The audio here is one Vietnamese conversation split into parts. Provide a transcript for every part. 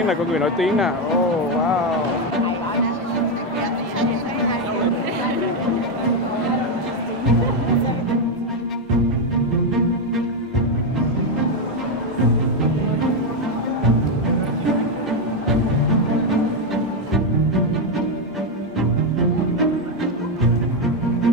Cái này có người nổi tiếng nè. Oh wow.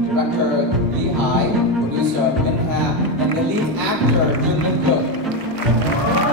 director Lee Hai, producer Min Ha, and the lead actor Jung Min Kook.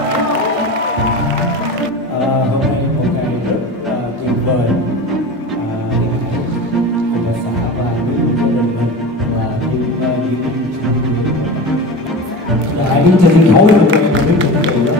Thì mình đứng trên người khấu biết một ngày đó.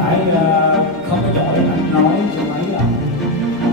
Hải à, không có giỏi anh nói cho mấy à, à,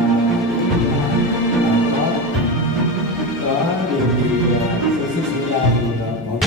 có có điều gì à, sẽ xảy ra thì mọi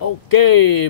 Ok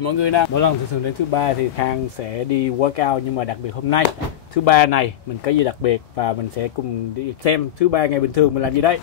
mọi người nào. Mỗi lần thường thường đến thứ ba thì Khang sẽ đi workout Nhưng mà đặc biệt hôm nay Thứ ba này mình có gì đặc biệt Và mình sẽ cùng đi xem thứ ba ngày bình thường mình làm gì đấy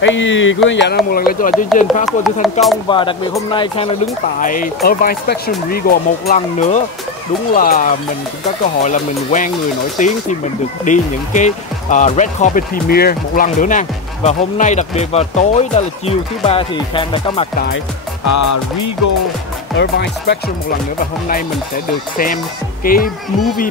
Hey, quý khán giả đang một lần nữa trở lại chương trình Passport chưa thành công và đặc biệt hôm nay Khang đang đứng tại Irvine Spectrum Regal một lần nữa. Đúng là mình cũng có cơ hội là mình quen người nổi tiếng thì mình được đi những cái uh, red carpet premiere một lần nữa nè. Và hôm nay đặc biệt vào tối đó là chiều thứ ba thì Khang đã có mặt tại uh, Regal Irvine Spectrum một lần nữa và hôm nay mình sẽ được xem cái movie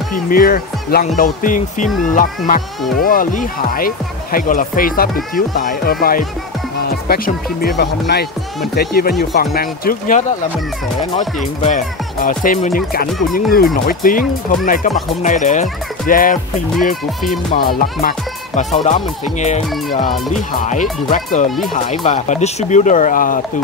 premiere lần đầu tiên phim lật mặt của Lý Hải hay gọi là Face Up được chiếu tại Irvine uh, à, Spectrum Premiere. Và hôm nay mình sẽ chia vào nhiều phần. Năng trước nhất là mình sẽ nói chuyện về uh, xem những cảnh của những người nổi tiếng hôm nay có mặt hôm nay để ra premiere của phim uh, lật mặt. Và sau đó mình sẽ nghe uh, Lý Hải, director Lý Hải và, và distributor uh, từ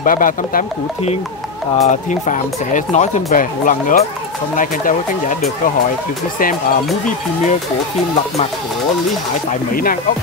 3388 của Thiên uh, Thiên Phạm sẽ nói thêm về một lần nữa. Hôm nay Khang Trang với khán giả được cơ hội được đi xem uh, movie premiere của phim Lật Mặt của Lý Hải tại Mỹ Năng. Ok.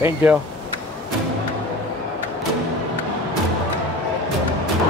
Thank you.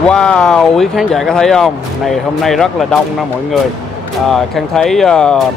Wow, quý khán giả có thấy không? Này hôm nay rất là đông nè mọi người. À, Khang thấy uh,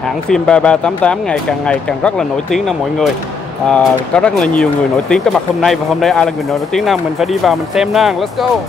hãng phim 3388 ngày càng ngày càng rất là nổi tiếng nè mọi người. À, có rất là nhiều người nổi tiếng có mặt hôm nay và hôm nay ai là người nổi tiếng nào mình phải đi vào mình xem nè. Let's go.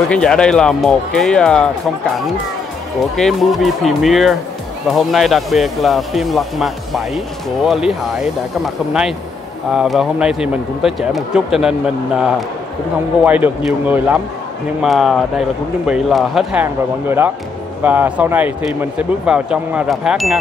Quý khán giả đây là một cái à, không cảnh của cái movie premiere và hôm nay đặc biệt là phim Lật Mặt 7 của Lý Hải đã có mặt hôm nay. À, và hôm nay thì mình cũng tới trễ một chút cho nên mình à, cũng không có quay được nhiều người lắm. Nhưng mà đây là cũng chuẩn bị là hết hàng rồi mọi người đó. Và sau này thì mình sẽ bước vào trong à, rạp hát nha.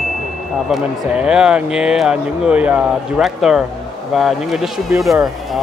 À, và mình sẽ nghe à, những người uh, director và những người distributor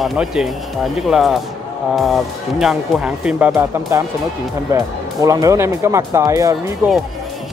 uh, nói chuyện uh, nhất là à, chủ nhân của hãng phim 3388 sẽ nói chuyện thêm về. Một lần nữa này mình có mặt tại uh, Regal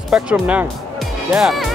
Spectrum Nang yeah.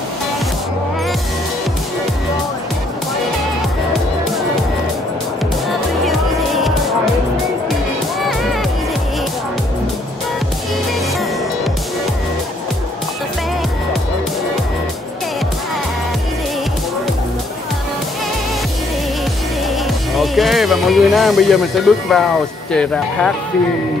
Ha bây giờ mình sẽ bước vào chè rạp hát phim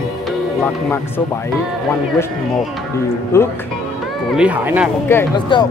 Lật Mặt số 7 One Wish một điều ước của Lý Hải nè. Ok, let's go.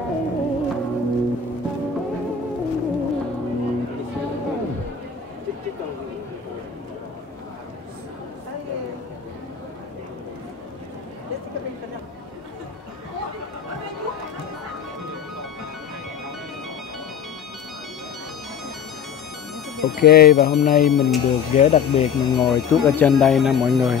Ok và hôm nay mình được ghế đặc biệt mình ngồi trước ở trên đây nè mọi người.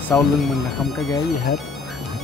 Sau lưng mình là không có ghế gì hết.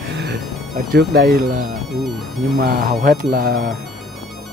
Ở trước đây là uh, nhưng mà hầu hết là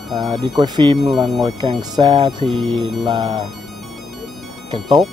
à, đi coi phim là ngồi càng xa thì là càng tốt.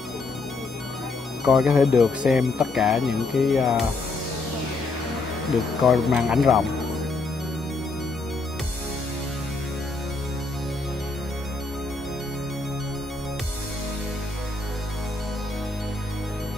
Coi có thể được xem tất cả những cái à, được coi màn ảnh rộng.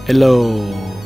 Hello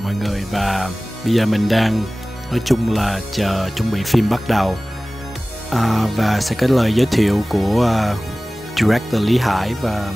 mọi người và bây giờ mình đang nói chung là chờ chuẩn bị phim bắt đầu. À, và sẽ có lời giới thiệu của uh, director Lý Hải và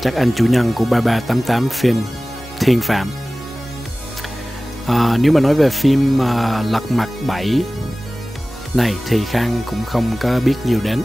chắc anh chủ nhân của 3388 phim Thiên Phạm. À, nếu mà nói về phim uh, Lật Mặt 7 này thì Khang cũng không có biết nhiều đến.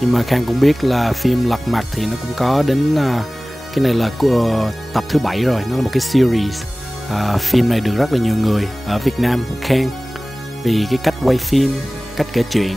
Nhưng mà Khang cũng biết là phim Lật Mặt thì nó cũng có đến uh, cái này là của tập thứ bảy rồi nó là một cái series. À, phim này được rất là nhiều người ở Việt Nam khen vì cái cách quay phim cách kể chuyện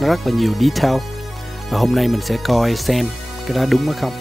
nó rất là nhiều detail. Và hôm nay mình sẽ coi xem cái đó đúng hay không.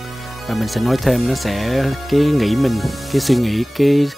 Và mình sẽ nói thêm nó sẽ cái nghĩ mình cái suy nghĩ cái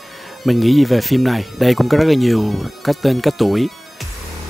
mình nghĩ gì về phim này. Đây cũng có rất là nhiều các tên các tuổi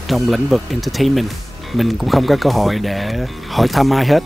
trong lĩnh vực entertainment. Mình cũng không có cơ hội để hỏi thăm ai hết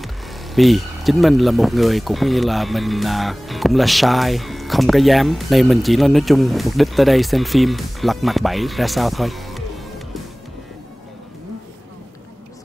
vì chính mình là một người cũng như là mình à, cũng là shy không có dám. Này mình chỉ là nói chung mục đích tới đây xem phim lật mặt bảy ra sao thôi.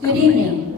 Good evening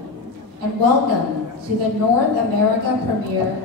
and welcome to the North America premiere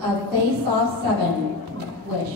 of Face Off 7 Wish,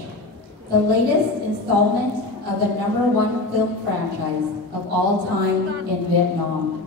the latest installment of the number one film franchise of all time in Vietnam.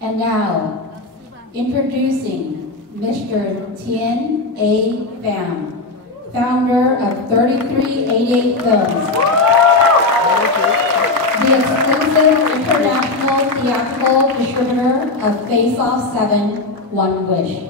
And now, Introducing Mr. Tien A. Pham, founder of 3388 Films, the exclusive international theatrical distributor of Face Off 7, One Wish.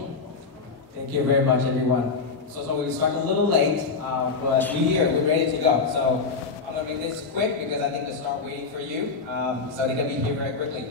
Thank you very much, everyone. So, so we start a little late, uh, but we're here, we're ready to go. So I'm gonna make this quick because I think the start waiting for you, um, so they can be here very quickly.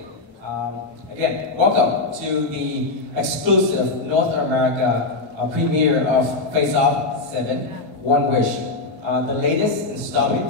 Um, again, welcome to the exclusive North America uh, premiere of Face Off 7, One Wish. Uh, the latest installment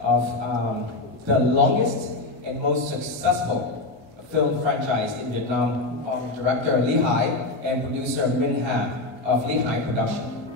of um, the longest and most successful film franchise in Vietnam from director Lee Hai and producer Minh Ha of Lee Hai Production.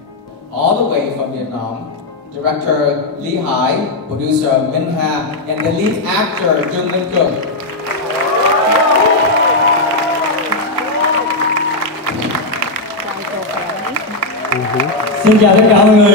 All the way from Vietnam, director Lee Hai, producer Minh Ha, and the lead actor Jung Min Kuk xin chào tất cả mọi người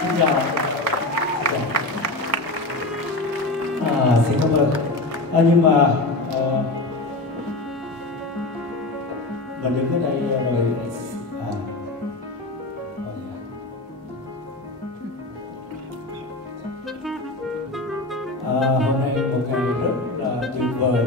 xin chào. À, xin cảm ơn. À, nhưng mà ờ, à, mình đứng ở đây ờ, rồi à, ờ, à, hôm nay một ngày rất là tuyệt vời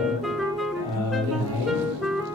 à, Lý Hải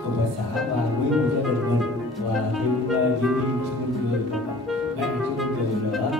cùng bà xã và quý một gia đình mình và thêm uh, diễn viên Trương Cường và các bạn Trương Cường nữa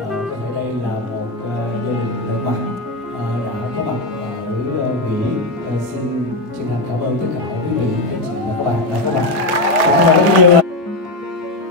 ờ, có thể đây là một ờ, gia đình lật mặt ờ, đã có mặt ở Mỹ xin chân thành cảm ơn tất cả quý vị các chị và các bạn đã có mặt cảm ơn rất nhiều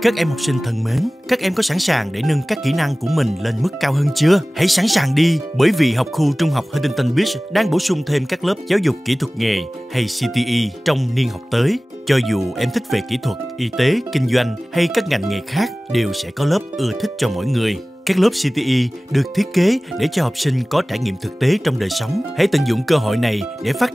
Các em học sinh thân mến, các em có sẵn sàng để nâng các kỹ năng của mình lên mức cao hơn chưa? Hãy sẵn sàng đi, bởi vì học khu trung học Huntington Beach đang bổ sung thêm các lớp giáo dục kỹ thuật nghề hay CTE trong niên học tới. Cho dù em thích về kỹ thuật, y tế, kinh doanh hay các ngành nghề khác đều sẽ có lớp ưa thích cho mỗi người. Các lớp CTE được thiết kế để cho học sinh có trải nghiệm thực tế trong đời sống. Hãy tận dụng cơ hội này để phát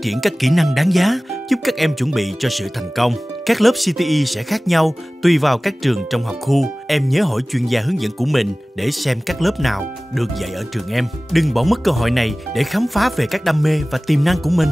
triển các kỹ năng đáng giá, giúp các em chuẩn bị cho sự thành công. Các lớp CTE sẽ khác nhau tùy vào các trường trong học khu. Em nhớ hỏi chuyên gia hướng dẫn của mình để xem các lớp nào được dạy ở trường em. Đừng bỏ mất cơ hội này để khám phá về các đam mê và tiềm năng của mình.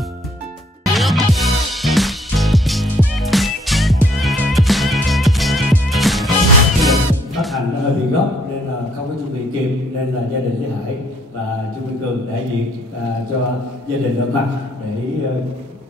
Gia mặt để ờ,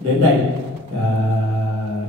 đến đây à,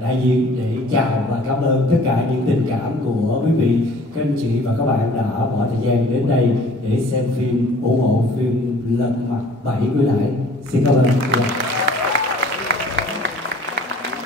đại diện để chào và cảm ơn tất cả những tình cảm của quý vị các anh chị và các bạn đã bỏ thời gian đến đây để xem phim ủng hộ phim lật mặt bảy quý lại. Xin cảm ơn.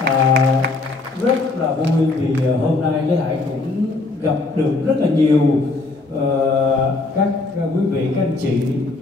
À, là vui vì hôm nay Lê Hải cũng gặp được rất là nhiều uh, các quý vị, các anh chị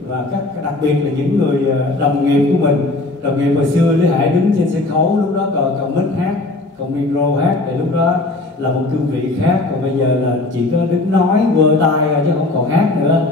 và các đặc biệt là những người ờ, đồng nghiệp của mình. Đồng nghiệp hồi xưa Lý Hải đứng trên sân khấu lúc đó còn còn mít hát, còn micro hát thì lúc đó là một cương vị khác. Còn bây giờ là chỉ có đứng nói vơ tay chứ không còn hát nữa.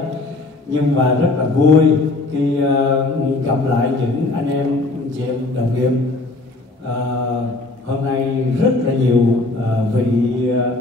Nhưng mà rất là vui khi uh, gặp lại những anh em chị em đồng nghiệp. Uh, hôm nay rất là nhiều uh, vị uh,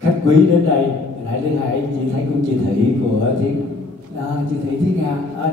khách quý đến đây. Nãy lý hải chị thấy cũng chị thị của thiên à, chị thị thúy nga à,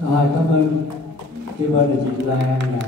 rồi cảm ơn. Cái bên là chị lan nè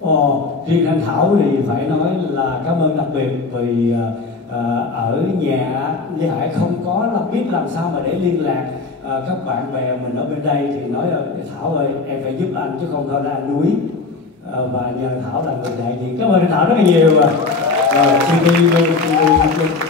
Ồ, riêng anh Thảo thì phải nói là cảm ơn đặc biệt vì uh, ở nhà Lê Hải không có là biết làm sao mà để liên lạc uh, các bạn bè mình ở bên đây thì nói Thảo ơi em phải giúp anh chứ không thôi là anh đuối. Uh, và nhờ Thảo là người đại diện. Cảm ơn anh Thảo rất là nhiều. À. rồi CD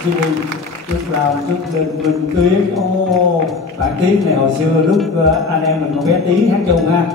CD chúc làm chúc đình bình tuyết ô bạn Tiến này hồi xưa lúc ờ, anh em mình còn bé tí hát chung ha.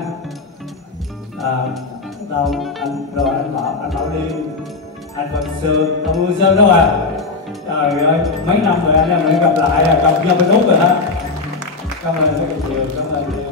À, đâu anh rồi anh bảo anh bảo đi anh Văn Sơn ông Văn Sơn đâu à? Trời ơi mấy năm rồi anh em mình gặp lại à gặp nhau bên úc rồi ha. Cảm ơn rất là nhiều cảm ơn nhiều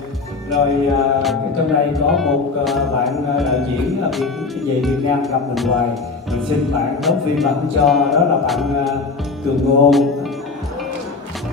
rồi à, trong đây có một à, bạn ờ, đạo diễn là việt về Việt Nam gặp mình hoài. Mình xin bạn đóng phim bạn cho đó là bạn à, Cường Ngô.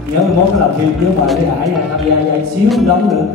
Nhớ mốt làm phim nhớ mời Lê Hải này tham gia vai xíu đóng nữa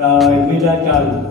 rồi Mira Trần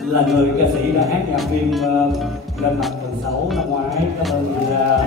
là người ca sĩ đã hát nhạc phim ờ, uh, lên mặt phần xấu năm ngoái. Cảm ơn ờ, Mira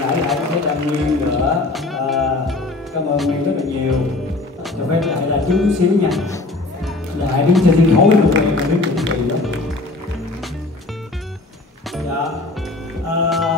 nãy Hải có thấy đăng nguyên nữa. Uh, cảm ơn nguyên rất là nhiều. Cho phép lại là chú xíu nha. Lại đứng trên sân khấu luôn em biết cực kỳ lắm dạ uh,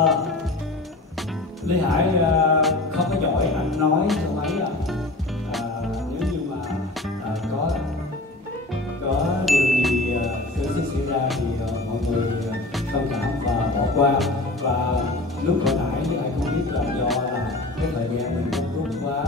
Lý Hải uh, không có giỏi anh nói cho mấy à uh, nếu như mà uh, có có điều gì uh, sự xảy ra thì uh, mọi người thông cảm và bỏ qua. Và lúc hồi nãy Lý Hải không biết là do là cái thời gian mình không rút quá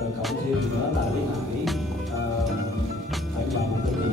rồi cộng thêm nữa là Lý Hải phải nhờ một cái gì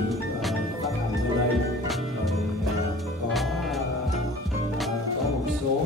phát hành ở đây. Rồi có có một số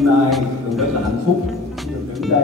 hôm nay tôi rất là hạnh phúc khi được đứng đây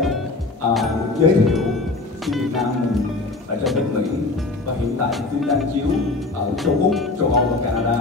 à, được giới thiệu phim Việt Nam mình ở trên đất Mỹ. Và hiện tại phim đang chiếu ở châu Úc, châu Âu và Canada.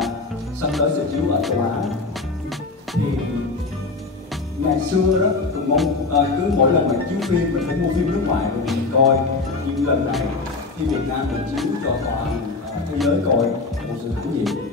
Sắp tới sẽ chiếu ở châu Á. Thì ngày xưa đó tôi mong à, cứ mỗi lần mà chiếu phim mình phải mua phim nước ngoài rồi mình coi. Nhưng lần này khi Việt Nam mình chiếu cho toàn à, thế giới coi một sự hãnh diện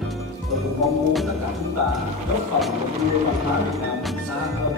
Tôi cũng mong muốn tất cả chúng ta góp phần vào đưa văn hóa Việt Nam xa hơn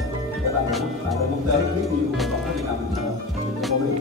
để bạn bè bạn bè quốc tế biết nhiều về văn hóa Việt Nam mình tôi mong muốn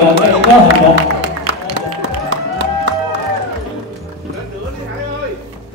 Gần đây có hình rồi.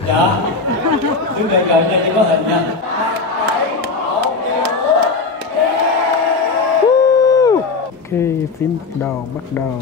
Dạ. Đứng gần gần nha, chỉ có hình nha. Ok, phim bắt đầu, bắt đầu.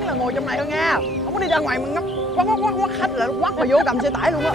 Bán là ngồi trong này thôi nha. Không có đi ra ngoài mà ngắm quát quát quát quát khách là quát mà vô cầm xe tải luôn á.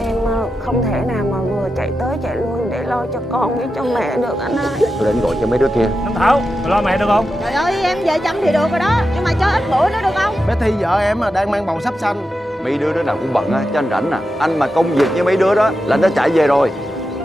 Em ờ, không thể nào mà vừa chạy tới chạy lui để lo cho con với cho mẹ được anh ơi. Tôi đến gọi cho mấy đứa kia. Năm Thảo, mày lo mẹ được không? Trời ơi em về chăm thì được rồi đó Nhưng mà cho ít bữa nữa được không? Bé thi vợ em là đang mang bầu sắp xanh mấy đứa đứa nào cũng bận á cho anh rảnh à. Anh mà công việc với mấy đứa đó là anh đã chạy về rồi.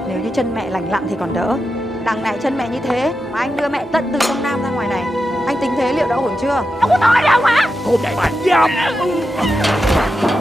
Nếu như chân mẹ lành lặn thì còn đỡ Đằng này chân mẹ như thế Mà anh đưa mẹ tận từ trong Nam ra ngoài này. Anh tính thế liệu đã ổn chưa? Ông có nói đâu mà Cô đại bà dâm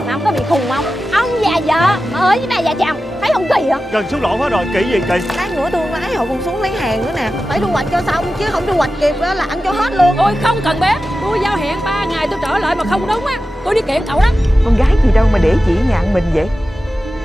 Mà ông có bị khùng không? Ông già vợ mà ơi với bà già chồng Thấy không kỳ hả? Gần xuống lỗ hết rồi, kỹ gì kỳ Lát nữa tôi lái họ còn xuống lấy hàng nữa nè. Phải thu hoạch cho xong chứ không thu hoạch kịp đó là ăn cho hết luôn. Ôi không cần bé Tôi giao hẹn 3 ngày tôi trở lại mà không đúng á. Tôi đi kiện cậu đó. Con gái gì đâu mà để chị nhạn mình vậy?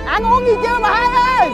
Ăn uống gì chưa bà hai ơi?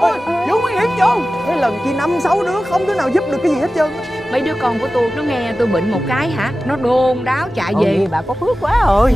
Ôi, Vũ nguy hiểm chưa Cái lần chi năm sáu đứa không đứa nào giúp được cái gì hết trơn á. Mấy đứa con của tôi nó nghe tôi bệnh một cái hả? Nó đôn đáo chạy về. Ôi, bà có phước quá rồi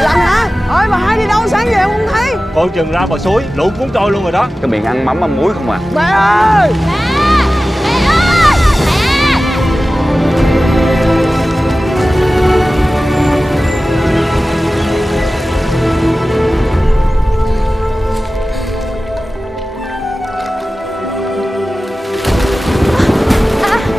Lạnh hả? Ôi bà hai đi đâu sáng về không thấy? Coi chừng ra bờ suối, lũ cuốn trôi luôn rồi đó. Cái miệng ăn mắm mắm muối không à. Mẹ ơi! Nếu